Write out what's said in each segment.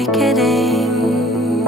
we kidding?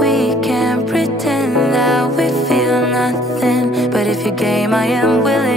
We can't pretend that we feel nothing, but if you're game, I am willing.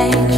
thing